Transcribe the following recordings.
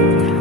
Yeah.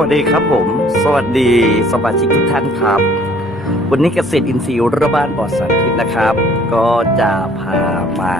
วัสดีครับผม สวัสดีสมาชิกทุกท่านครับ วันนี้เกษตรอินทรีย์ระบ้านปลอดสารพิษนะครับ ก็จะพามา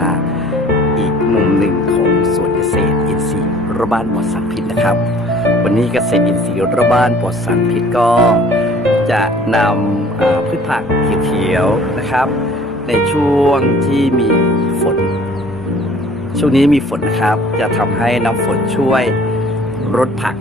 อีกมุมหนึ่งของสวนเกษตรอินทรีย์ระบ้านปลอดสารพิษนะครับ วันนี้เกษตรอินทรีย์ระบ้านปลอดสารพิษก็จะนำพืชผักเขียวๆนะครับ ในช่วงที่มีฝน ช่วงนี้มีฝนนะครับ จะทำให้น้ำฝนช่วยลดผัก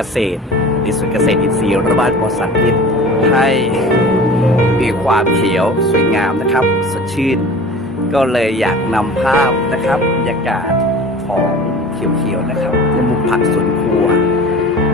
กษตรในสวนเกษตรอินทรีย์ระบาดปลอดสารพิษให้มีความเขียวสวยงามนะครับ สดชื่น ก็เลยอยากนำภาพนะครับบรรยากาศของเขียวๆนะครับในมุมผักสวนครัว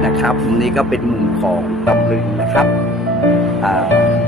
นะครับมุมนี้ก็เป็นมุมของตำลึงนะครับ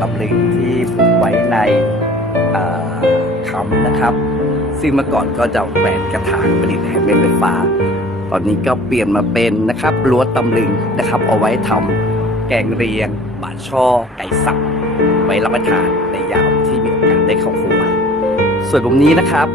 ตำลึงที่ปลูกไว้ในอ่าคำนะครับ ซึ่งเมื่อก่อนก็จะแหวนกระถางผลิตให้เป็นไฟฟ้า ตอนนี้ก็เปลี่ยนมาเป็นนะครับรั้วตำลึงนะครับ เอาไว้ทำแกงเรียงบะช่อไก่สับไว้รับประทานในยามที่มีโอกาสได้เข้าครัวส่วนตรงนี้นะครับ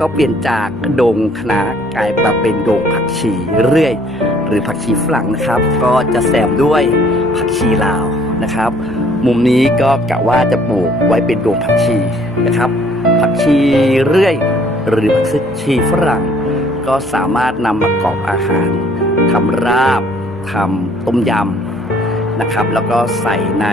ก็เปลี่ยนจากโดงคะน้ากลายมาเป็นโดงผักชีเรื่อย หรือผักชีฝรั่งนะครับ ก็จะแซมด้วยผักชีลาวนะครับ มุมนี้ก็กะว่าจะปลูกไว้เป็นโดงผักชีนะครับ ผักชีเรื่อย หรือผักชีฝรั่ง ก็สามารถนำมาประกอบอาหารทำราบทำต้มยำนะครับ แล้วก็ใส่ใน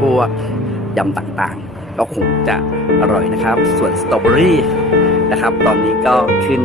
พวกยำต่างๆ ก็คงจะอร่อยนะครับ ส่วนสตรอเบอรี่นะครับ ตอนนี้ก็ขึ้น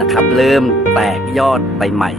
นะครับ เริ่มแตกยอดใบใหม่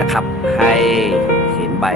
นะครับ ให้เห็นใบ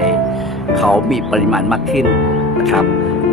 เขามีปริมาณมากขึ้นนะครับ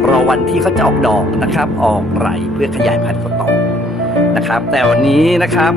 รอวันที่เขาจะออกดอกนะครับ ออกไหลเพื่อขยายพันธุ์เขาต่อนะครับ แต่วันนี้นะครับ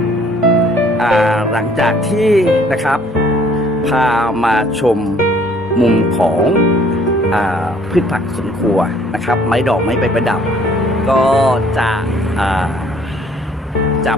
หลังจากที่นะครับพามาชมมุมของอพืชผักสวนครัวนะครับ ไม้ดอกไม้ใบประดับ ก็จะจะ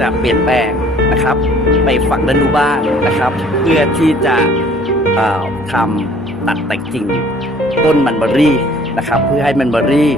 จะเปลี่ยนแปลงนะครับ ไปฝั่งด้านนู้นบ้างนะครับ เพื่อที่จะทำตัดแต่งกิ่งต้นมันเบอรี่นะครับ เพื่อให้มันเบอรี่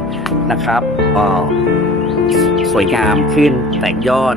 นะครับสวยงามขึ้นแตกยอด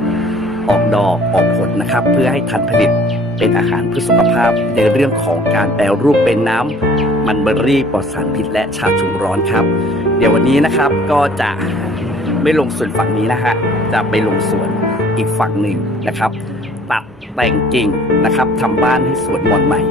ออกดอกออกผลนะครับ เพื่อให้ทันผลิตเป็นอาหารเพื่อสุขภาพในเรื่องของการแปรรูปเป็นน้ำมันเบอร์รี่ปลอดสารพิษและชาชุมร้อนครับ เดี๋ยววันนี้นะครับก็จะไม่ลงส่วนฝั่งนี้นะฮะจะไปลงส่วนอีกฝั่งหนึ่งนะครับ ตัดแต่งกิ่งนะครับทำบ้านให้สวนหมอนใหม่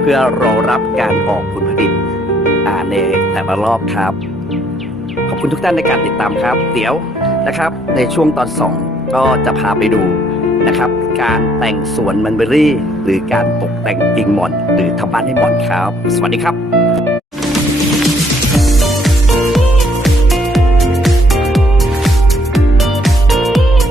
เพื่อรอรับการออกผลผลิตอ่าในแต่ละรอบครับ ขอบคุณทุกท่านในการติดตามครับ เดี๋ยวนะครับในช่วงตอนสอง ก็จะพาไปดูนะครับ การแต่งสวนมันเบอรี่ หรือการตกแต่งกิ่งหมอน หรือทำบ้านให้หมอนครับ สวัสดีครับ